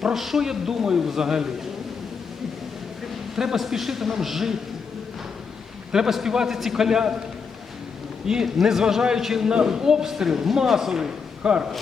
про що я думаю взагалі? Треба спішити нам жити. Треба співати ці колядки. І незважаючи на обстріл масовий Харкова,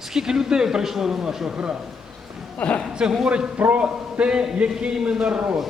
скільки людей прийшло до нашого храму. Це говорить про те, який ми народ.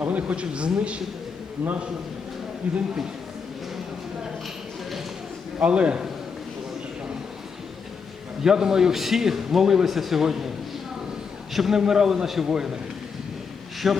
А вони хочуть знищити нашу ідентичність. Але я думаю, всі молилися сьогодні, щоб не вмирали наші воїни, щоб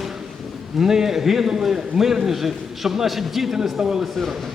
не гинули мирні жити, щоб наші діти не ставали сиротами.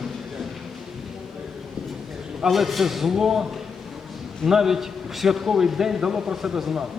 Але це зло навіть в святковий день дало про себе знати.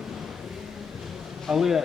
Але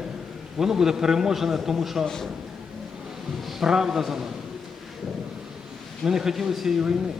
воно буде переможене, тому що правда за нами. Ми не хотіли цієї війни.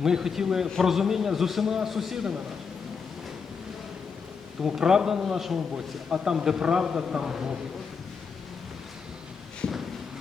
Ми хотіли порозуміння з усіма сусідами нашими. Тому правда на нашому боці, а там, де правда, там Бог.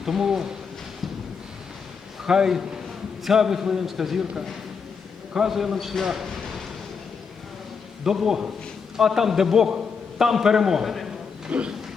Тому хай ця Вифлеємська зірка вказує нам шлях до Бога. А там, де Бог, там перемога.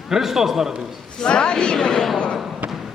Христос народився. Його!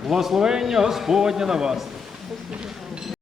Благословення Господнє на вас.